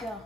go.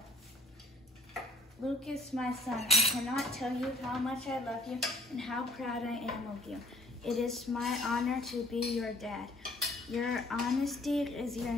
Lucas, my son, I cannot tell you how much I love you and how proud I am of you. It is my honor to be your dad. Your honesty is your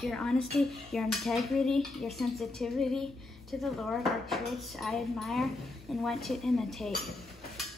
your honesty, your integrity, your sensitivity to the Lord are traits I admire and want to imitate.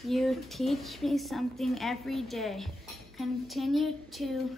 You teach me something every day. Continue to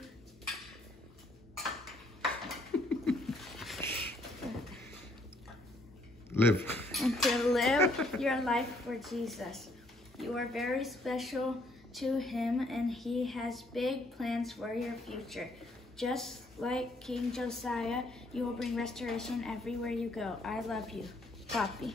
Live. and to live your life for Jesus. You are very special to him and he has big plans for your future. Just like King Josiah, you will bring restoration everywhere you go. I love you. Poppy.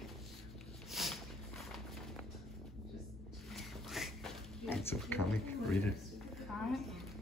It's a comic. Read it.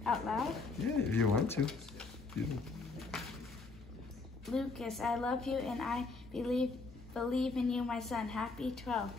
Out loud. Yeah, if you want to. Lucas, I love you and I believe believe in you, my son. Happy 12.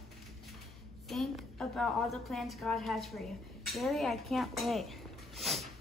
Think about all the plans God has for you. Really, I can't wait.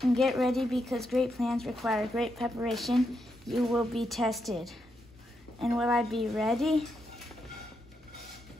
And get ready because great plans require great preparation. You will be tested. And will I be ready?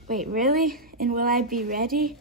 Wait, really? And will I be ready?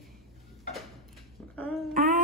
Ah! read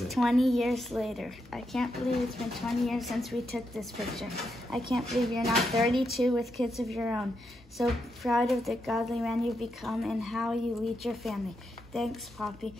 it. 20 years later. I can't believe it's been 20 years since we took this picture. I can't believe you're now 32 with kids of your own. So proud of the godly man you've become and how you lead your family. Thanks, Poppy.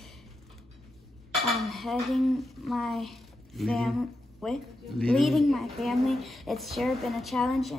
I'm heading my family. Wait. Leading. Leading my family, it's sure been a challenge.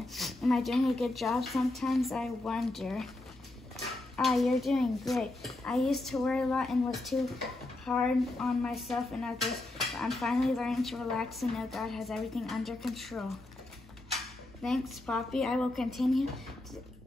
Am I doing a good job? Sometimes I wonder. Ah, you're doing great. I used to worry a lot and was too hard on myself and others, but I'm finally learning to relax and know God has everything under control. Thanks, Poppy. I will continue. To,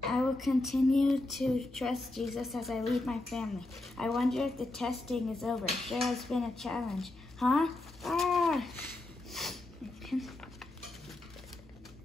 I will continue to trust Jesus as I lead my family. I wonder if the testing is over. Sure has been a challenge, huh? Ah.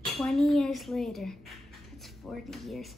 20 years later. That's 40 years.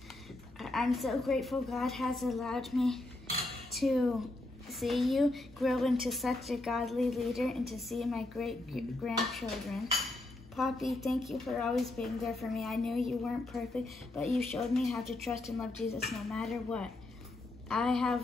I'm so grateful God has allowed me to see you grow into such a godly leader and to see my great grandchildren. Poppy, thank you for always being there for me. I knew you weren't perfect, but you showed me how to trust and love Jesus no matter what. I have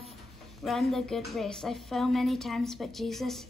run the good race. I fell many times, but Jesus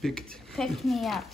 Picked. picked me up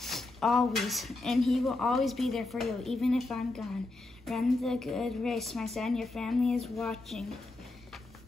always and he will always be there for you even if i'm gone run the good race my son your family is watching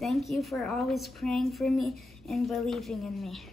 thank you for always praying for me and believing in me.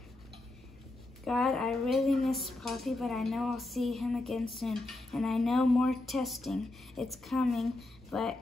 God i really miss poppy but i know i'll see him again soon. And i know more testing it's coming but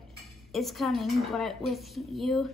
it's coming but with you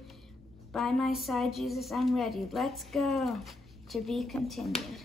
by my side jesus i'm ready. Let's go to be continued